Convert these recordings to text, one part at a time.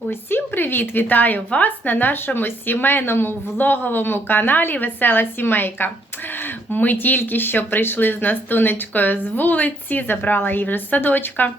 Усім привіт! Вітаю вас на нашому сімейному влоговому каналі Весела Сімейка. Ми тільки що прийшли з Настунечкою з вулиці, забрала її вже з садочка.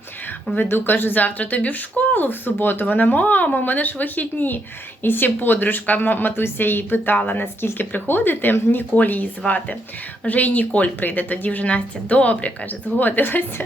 Веду, кажу, завтра тобі в школу в суботу. Вона, мама, у мене ж вихідні. І ще подружка матуся її питала, наскільки приходити. Ніколь її звати. Вже і Ніколь прийде, тоді вже Настя добре, каже, згодилася.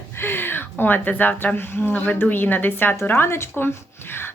От, завтра веду її на 10 раночку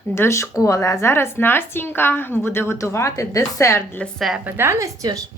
до школи. А зараз Настінька буде готувати десерт для себе, да, Настюш?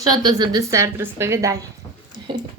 Що то за десерт розповідай?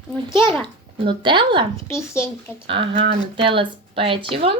Нутелла Нутелла? з пісенькою. Ага, нутелла з печивом.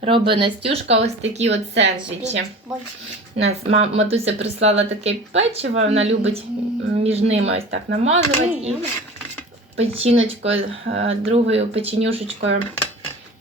Робить Настюшка ось такі от сендвічі. Нас матуся прислала таке печиво, вона любить між ними ось так намазувати і печіночкою, е, другою печенюшечкою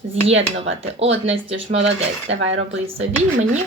з'єднувати. От, Настюш, молодець, давай роби собі і мені.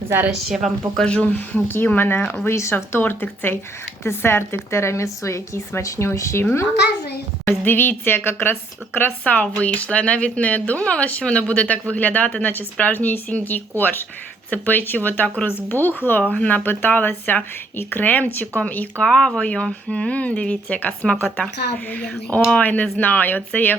Зараз ще вам покажу, який у мене вийшов тортик, цей десертик тирамісу, який смачнющий. М. Покажи. Ось дивіться, яка крас... краса вийшла. Я навіть не думала, що воно буде так виглядати, наче справжній сінький корж. Це печиво так розбухло, напиталася і кремчиком, і кавою. м дивіться, яка смакота. Каву я не. Ой, не знаю, це я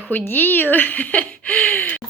худію.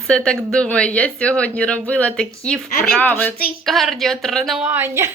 Це так думаю. Я сьогодні робила такі вправи, кардіотренування.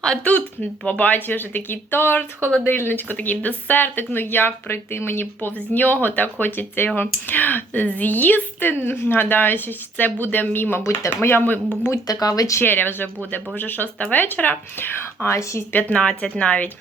А тут побачив вже такий торт в холодильничку, такий десертик. Ну як пройти мені повз нього, так хочеться його з'їсти. Гадаю, що це буде мій, мабуть, так, моя, мабуть, така вечеря вже буде, бо вже шоста вечора, а 6.15 навіть.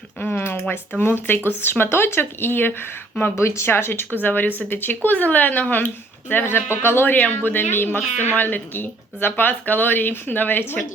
Ось тому цей шматочок і, мабуть, чашечку заварю собі чайку зеленого. Це вже по калоріям буде мій максимальний такий запас калорій на вечір.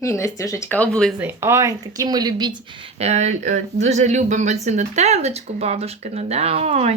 Ні, Настюшечка, облизуй. Ой, такі ми любіть, е, е, дуже любимо цю нателечку бабушкину. Да? Ой,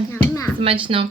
смачно.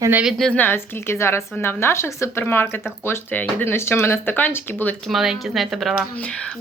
Я навіть не знаю, скільки зараз вона в наших супермаркетах коштує. Єдине, що в мене стаканчики були такі маленькі, знаєте, брала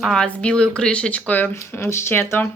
а, з білою кришечкою ще то.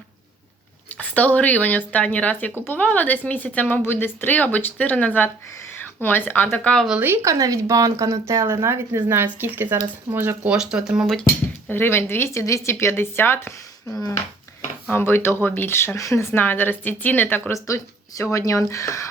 100 гривень останній раз я купувала десь місяця, мабуть, десь 3 або 4 назад. Ось, а така велика навіть банка нутели, навіть не знаю, скільки зараз може коштувати. Мабуть, гривень 200-250, м, або й того більше. Не знаю, зараз ці ціни так ростуть. Сьогодні он,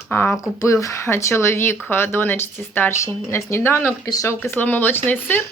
а, купив чоловік донечці старшій на сніданок, пішов кисломолочний сир.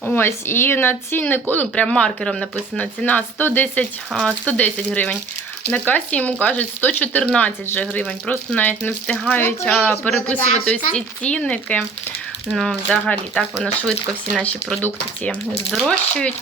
Ось, і на ціннику, ну прям маркером написано, ціна 110, а, 110 гривень. На касі йому кажуть 114 же гривень. Просто навіть не встигають а, переписувати ось ці цінники. Ну, взагалі, так воно швидко всі наші продукти ці здорожчують.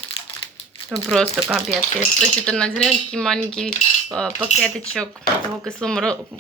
Ну, просто капець. 114 гривень такий маленький е, пакетичок того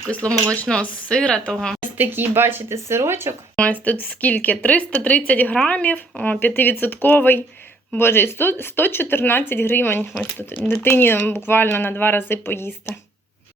кисломолочного сира. Того. Ось такий, бачите, сирочок. Ось тут скільки? 330 грамів, 5%. Боже, 114 гривень. Ось тут дитині буквально на два рази поїсти.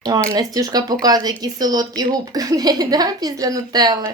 О, Настюшка показує, які солодкі губки в неї да, після нутелли.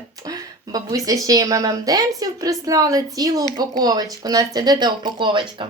Бабуся ще й ММДМсів прислали цілу упаковочку. Настя, де та упаковочка?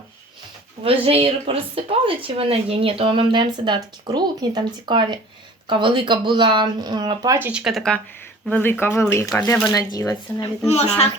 Ви вже її розсипали, чи вона є? Ні, то ММДМ да, такі крупні, там цікаві. Така велика була пачечка, така велика-велика. Де вона ділася? Навіть не знаю.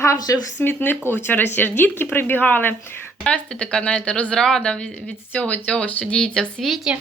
Ага, вже в смітнику. Вчора ще ж дітки прибігали. Щастя, така, знаєте, розрада від, всього цього, що діється в світі.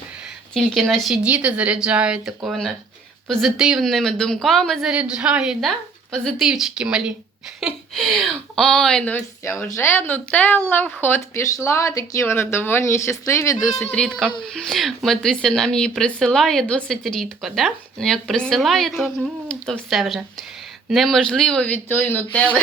Тільки наші діти заряджають такою позитивними думками заряджають, да? Позитивчики малі. Ой, ну все, вже нутелла в ход пішла. Такі вони довольні щасливі, досить рідко. Матуся нам її присилає досить рідко, да? Ну, як присилає, то, то все вже. Неможливо від тої нутели.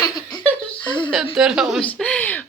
Що ти робиш?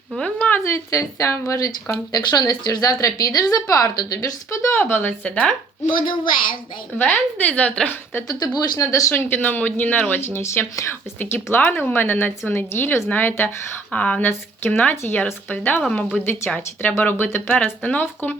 Вимазується вся божечко. Так що, Настюш, завтра підеш за парту, тобі ж сподобалося, да? Буду вездень. Венздей завтра. Та то ти будеш на Дашунькіному дні народження. Ще ось такі плани у мене на цю неділю. Знаєте, а в нас в кімнаті я розповідала, мабуть, дитячі. Треба робити перестановку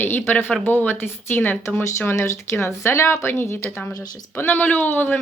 і перефарбовувати стіни, тому що вони вже такі у нас заляпані, діти там вже щось понамальовували.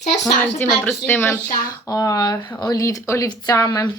Це Саша цими простими о, олів, олівцями.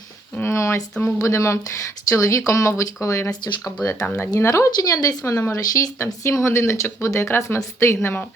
Ось тому будемо з чоловіком, мабуть, коли Настюшка буде там на дні народження, десь вона може 6 там 7 годиночок буде. Якраз ми встигнемо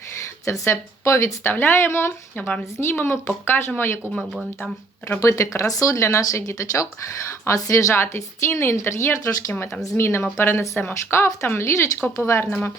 це все повідставляємо, вам знімемо, покажемо, яку ми будемо там робити красу для наших діточок, освіжати стіни, інтер'єр. Трошки ми там змінимо, перенесемо шкаф, там ліжечко повернемо.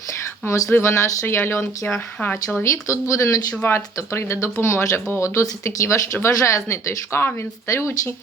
Можливо, нашої Альонки чоловік тут буде ночувати, то прийде, допоможе, бо досить такий важезний той шкаф, він старючий.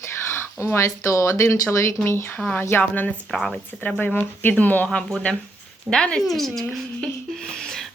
Ось то один чоловік мій явно не справиться. Треба йому підмога буде. Да, Настюшечка?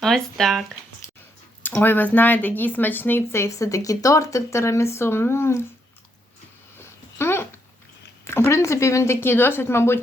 Ось так. Ой, ви знаєте, який смачний цей все-таки тортик тирамісу. М. М. В принципі, він такий досить, мабуть,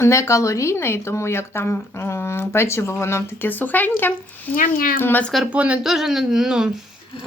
не калорійний, тому як там м, печиво воно таке сухеньке. Ням-ням. Маскарпоне теж не, ну,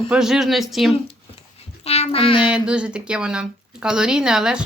по жирності Ням. не дуже таке воно калорійне, але ж.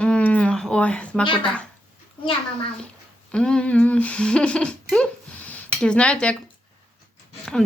м, Ой, смакота. Няма, мам. М. І знаєте, як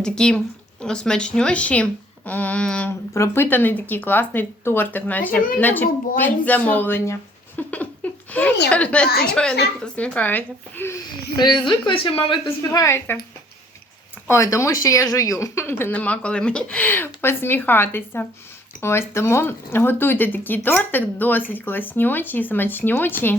такі смачнющі, пропитаний такий класний тортик, наче, наче під замовлення. Знаєте, чого я не посміхаюся? Ви звикли, що мама посміхається? Ой, тому що я жую. Нема коли мені посміхатися. Ось тому готуйте такий тортик, досить класнючий, смачнючий.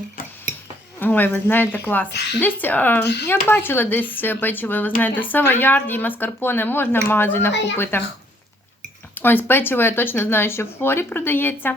Ой, ви знаєте, клас. Десь е, я бачила десь печиво, ви знаєте, савоярді і маскарпоне можна в магазинах купити. Ось печиво я точно знаю, що в форі продається.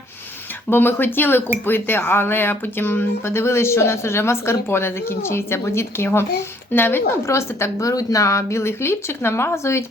Бо ми хотіли купити, але потім подивилися, що у нас вже маскарпоне закінчився, бо дітки його навіть ну, просто так беруть на білий хлібчик, намазують.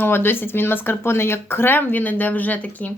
О, досить він маскарпоне як крем, він іде вже такий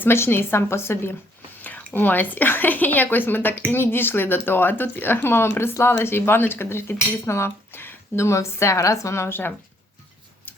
смачний сам по собі. Ось, і якось ми так і не дійшли до того. А тут е, мама прислала, ще й баночка трішки тріснула. Думаю, все, раз вона вже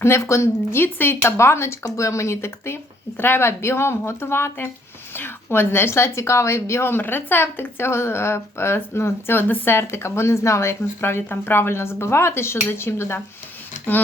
не в кондиції, та баночка буде мені текти. Треба бігом готувати. От, знайшла цікавий бігом рецептик цього, е, е, ну, цього десертика, бо не знала, як насправді там правильно збивати, що за чим туди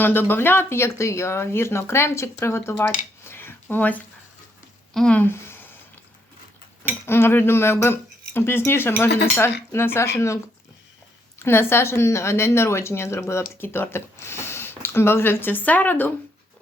додати, як той вірно кремчик приготувати. Ось. Я думаю, якби пізніше, може, на, Саш, на Сашину на Сашин день народження зробила б такий тортик. Бо вже в цю середу.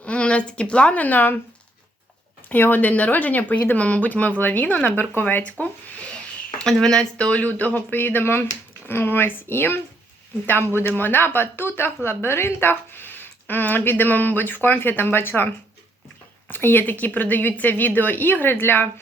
У нас такі плани на його день народження. Поїдемо, мабуть, ми в Лавіну на Берковецьку. 12 лютого поїдемо. Ось і там будемо на батутах, лабіринтах. Підемо, мабуть, в комфі, там бачила, є такі продаються відеоігри для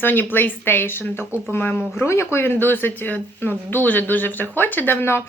Sony PlayStation. То купимо йому гру, яку він досить, е, ну, дуже-дуже вже хоче давно.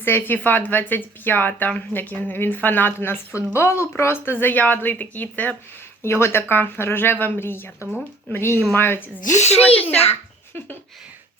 Це FIFA 25. Як він, він фанат у нас футболу, просто заядлий такий. Це його така рожева мрія. Тому мрії мають здійснюватися. Синя.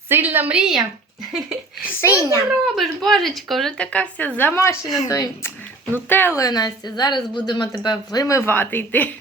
Сильна мрія. Що Синя. ти робиш, божечко? Вже така вся замащена тою нутеллою, Настя. Зараз будемо тебе вимивати йти.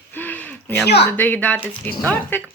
Я буду доїдати свій тортик.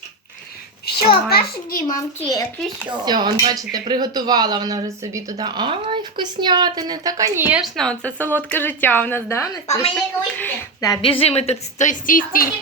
Все, Ой. пошли, мамчик, и все. Все, он, бачите, приготувала вона вже собі туди. Ай, вкуснятини, та, звісно, це солодке життя у нас, да, По Настюша? моей ручке. Да, біжи, ми тут стой, стій, стій.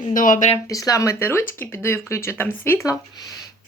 Добре, пішла мити ручки, піду і включу там світло.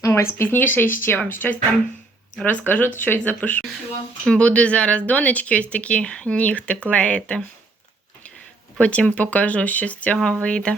Ось пізніше іще вам щось там розкажу, щось запишу. Буду зараз донечки ось такі нігти клеїти. Потім покажу, що з цього вийде.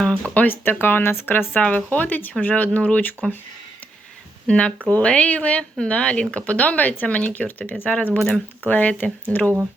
Так, ось така у нас краса виходить. Вже одну ручку наклеїли. Да, Лінка, подобається манікюр тобі. Зараз будемо клеїти другу.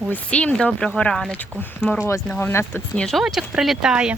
Усім доброго раночку, морозного. У нас тут сніжочок прилітає.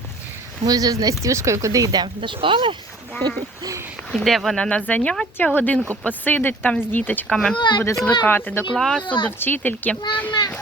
Ми вже з Настюшкою куди йдемо? До школи? Да. Йде вона на заняття, годинку посидить там з діточками, буде звикати до класу, до вчительки.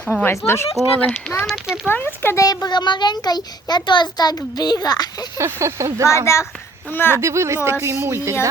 Мама, Ось до школи. мама, ты помнишь, когда я была маленькой, я тоже так бегала. Да. Ми дивились нос такий мультик, вверх.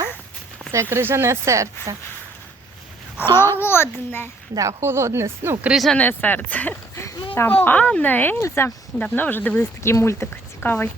да? Це крижане серце. Холодное. Да, холодне, ну, крижане серце. Ну, Там. Анна, Ельза. Давно вже дивились такий мультик цікавий.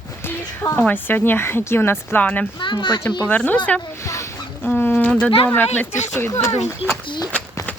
Ось сьогодні які у нас плани. Мама, Потім повернуся додому, як Настюшку до відведу.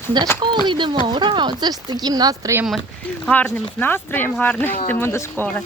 До школи йдемо, ура! Оце ж з таким настроєм ми гарним з настроєм, гарним йдемо до школи.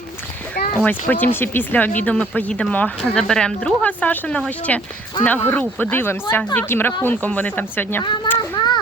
Ось потім ще після обіду ми поїдемо, заберемо друга Сашиного ще на гру. Подивимося, з яким рахунком вони там сьогодні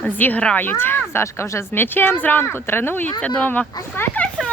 зіграють. Сашка вже з м'ячем зранку тренується вдома.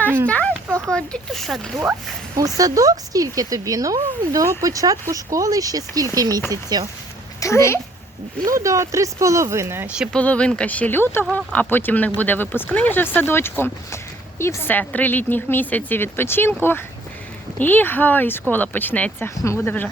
Осталось походить у садок? У садок скільки тобі? Ну, до початку школи ще скільки місяців? Три? Ну, да, три з половиною. Ще половинка ще лютого, а потім в них буде випускний вже в садочку. І все, три літніх місяці відпочинку. І, а, і школа почнеться. Буде вже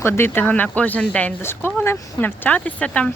ходити вона кожен день до школи, навчатися там.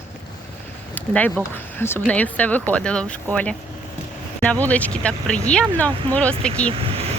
Дай Бог, щоб в неї все виходило в школі. На вуличці так приємно, мороз такий.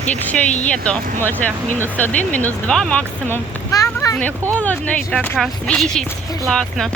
Якщо і є, то може мінус один, мінус два максимум. Мама, Не холодно і така свіжість класно.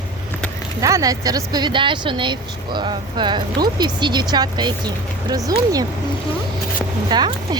Да, Настя розповідає, що в неї в, групі всі дівчатка які розумні. Да?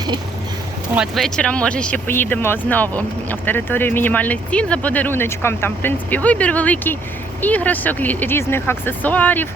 От вечором, може, ще поїдемо знову в територію мінімальних цін за подаруночком. Там, в принципі, вибір великий іграшок, різних аксесуарів,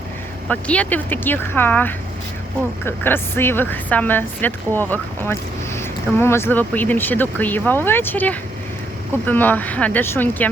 пакетів таких а, красивих, саме святкових. Ось. Тому, можливо, поїдемо ще до Києва увечері. Купимо Дашуньки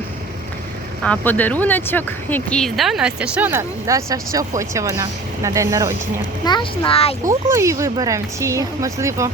а, подаруночок якийсь, да, Настя? Що вона? Даша, що хоче вона на день народження? не знаю. Куклу її виберемо, чи можливо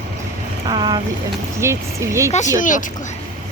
в, яйці, в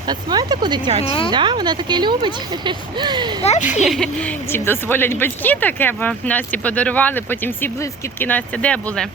ото. Косметику. Косметику дитячу, Мгм. да? вона таке любить. Чи дозволять батьки таке, бо Насті подарували, потім всі блискітки Настя де були?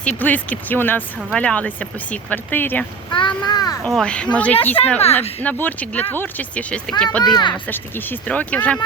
Всі блискітки у нас валялися по всій квартирі. Мама. Ой, Ну, може я якийсь на, сама. на- наборчик для творчості, щось таке Мама. подивимося. Все ж таки 6 років вже Мама.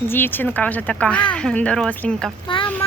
дівчинка вже така доросленька. Мама.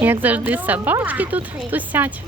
Як завжди, собачки тут тусять.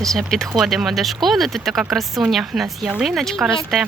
Це вже підходимо до школи. Тут така красуня. У нас ялиночка росте.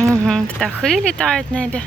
Угу, птахи літають в небі.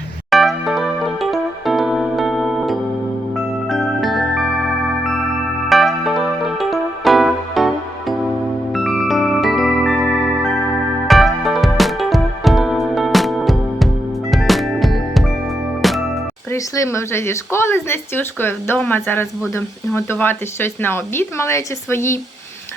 Прийшли ми вже зі школи з Настюшкою. Вдома зараз буду готувати щось на обід малечі своїй.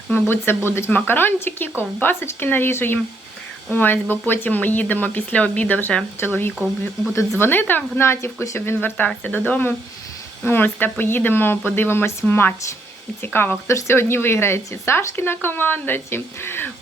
Мабуть, це будуть макарончики, ковбасочки наріжу їм. Ось, бо потім ми їдемо після обіду вже чоловіку будуть дзвонити в Гнатівку, щоб він вертався додому. Ось, та поїдемо, подивимось матч. Цікаво, хто ж сьогодні виграє, чи Сашкіна команда, чи,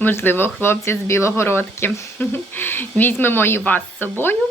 можливо, хлопці з Білогородки. Візьмемо і вас з собою.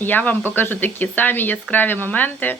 Я вам покажу такі самі яскраві моменти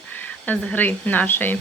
з гри нашої.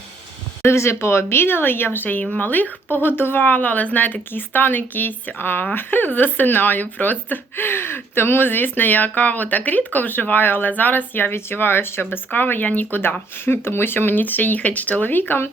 Ми вже пообідали, я вже і малих погодувала, але знаєте, такий стан якийсь, а засинаю просто. Тому, звісно, я каву так рідко вживаю, але зараз я відчуваю, що без кави я нікуди. Тому що мені ще їхати з чоловіком,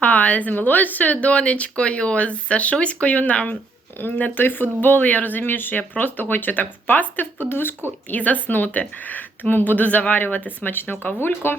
а з молодшою донечкою, з Сашуською на, на той футбол. Я розумію, що я просто хочу так впасти в подушку і заснути. Тому буду заварювати смачну кавульку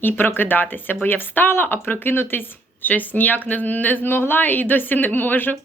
і прокидатися, бо я встала, а прокинутись щось ніяк не, не змогла і досі не можу.